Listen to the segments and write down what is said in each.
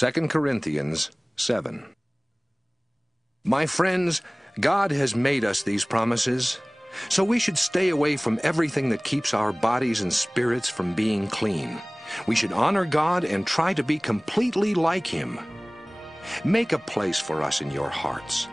2 Corinthians 7. My friends, God has made us these promises, so we should stay away from everything that keeps our bodies and spirits from being clean. We should honor God and try to be completely like Him. Make a place for us in your hearts.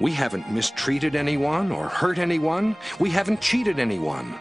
We haven't mistreated anyone or hurt anyone. We haven't cheated anyone.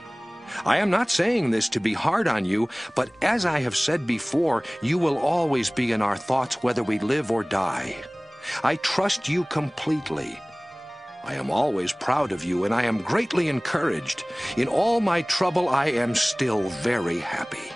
I am not saying this to be hard on you, but as I have said before, you will always be in our thoughts whether we live or die. I trust you completely. I am always proud of you, and I am greatly encouraged. In all my trouble, I am still very happy.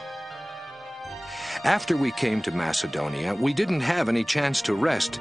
After we came to Macedonia, we didn't have any chance to rest.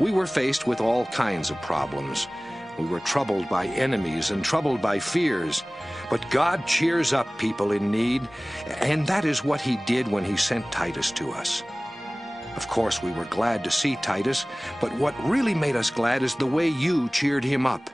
We were faced with all kinds of problems. We were troubled by enemies and troubled by fears. But God cheers up people in need, and that is what He did when He sent Titus to us. Of course, we were glad to see Titus, but what really made us glad is the way you cheered him up.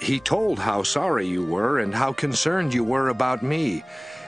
He told how sorry you were and how concerned you were about me,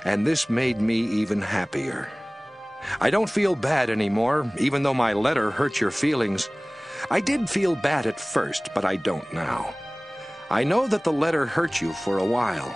and this made me even happier. I don't feel bad anymore, even though my letter hurt your feelings. I did feel bad at first, but I don't now. I know that the letter hurt you for a while.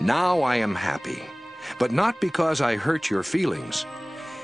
Now I am happy, but not because I hurt your feelings.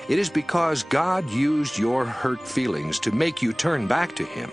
It is because God used your hurt feelings to make you turn back to Him,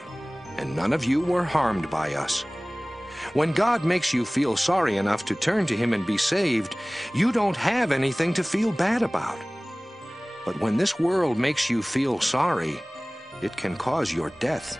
and none of you were harmed by us. When God makes you feel sorry enough to turn to Him and be saved, you don't have anything to feel bad about. But when this world makes you feel sorry, it can cause your death.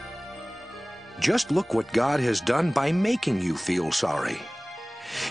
Just look what God has done by making you feel sorry.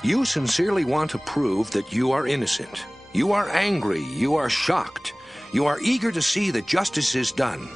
You sincerely want to prove that you are innocent. You are angry. You are shocked. You are eager to see that justice is done.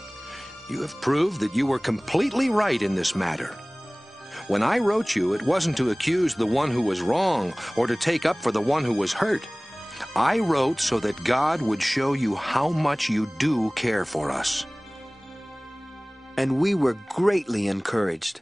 You have proved that you were completely right in this matter. When I wrote you, it wasn't to accuse the one who was wrong or to take up for the one who was hurt. I wrote so that God would show you how much you do care for us. And we were greatly encouraged.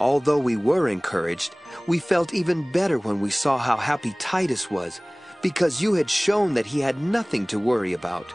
Although we were encouraged, we felt even better when we saw how happy Titus was because you had shown that he had nothing to worry about.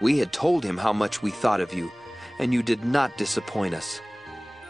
We had told him how much we thought of you, and you did not disappoint us.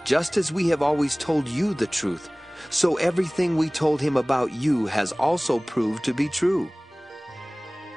Just as we have always told you the truth, so everything we told him about you has also proved to be true.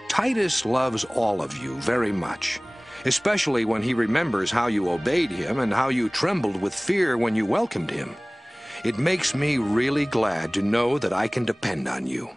Titus loves all of you very much, especially when he remembers how you obeyed him and how you trembled with fear when you welcomed him. It makes me really glad to know that I can depend on you.